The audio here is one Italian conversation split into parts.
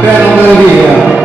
per andare via.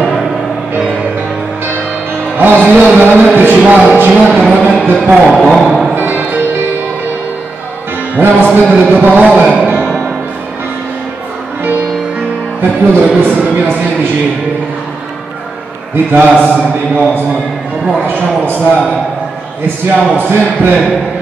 Allora signore veramente ci, va, ci manca veramente poco. Vogliamo spendere due parole per chiudere questo 2016 di tasse, di cose, proprio lasciamolo stare e siamo sempre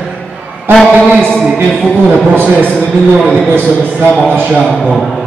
ottimisti che il futuro possa essere migliore di questo che stiamo lasciando.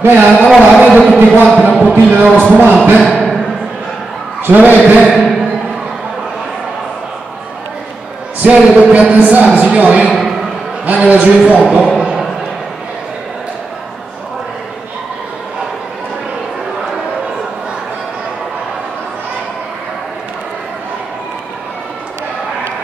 Bene, allora avete tutti quanti una bottiglia dello spumante? Ce l'avete? Siete tutti attrezzati signori? Anche laggiù in fondo?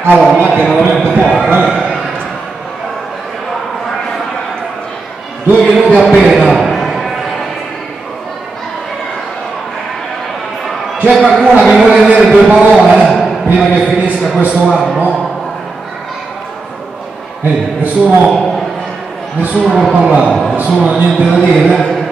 Allora manca veramente poco eh? due minuti appena c'è qualcuno che vuole dire due parole eh? prima che finisca questo anno eh, nessuno nessuno può parlare nessuno ha niente da dire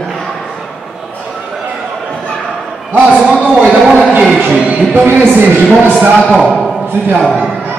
ah secondo voi da 1 a 10 il 2016 come è stato? sentiamo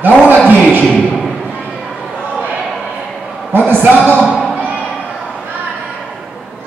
da 1 a 10 quanto è stato?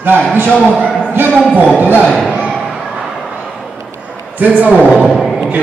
dai diciamo diamo un voto dai senza voto ok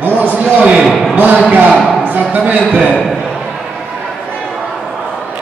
allora signori manca esattamente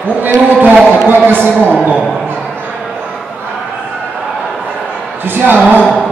un minuto e qualche secondo ci siamo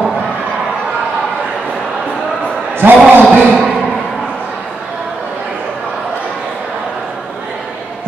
pronti?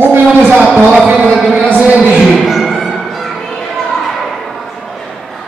Un minuto esatto alla fine del 2016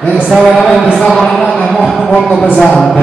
e sta veramente stata un'annata molto molto pesante.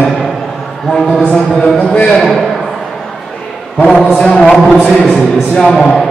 Molto pesante per davvero. Però noi siamo abruzzesi siamo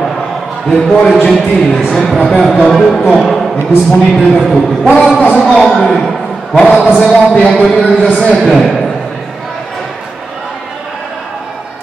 del cuore gentile sempre aperto a tutto e disponibile per tutti. 40 secondi! 40 secondi al 2017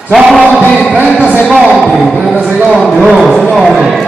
siamo pronti? 30 secondi, 30 secondi, oh signore.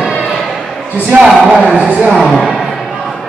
Ci siamo, eh, ci siamo.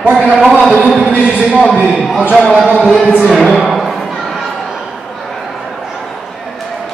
Poi mi raccomando, ultimi 10 secondi facciamo la conta dell'insieme.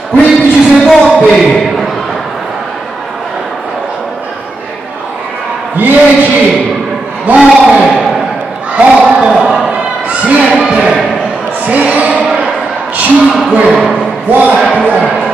15 secondi. 10, 9, 8, 7, 6, 5, 4, 3,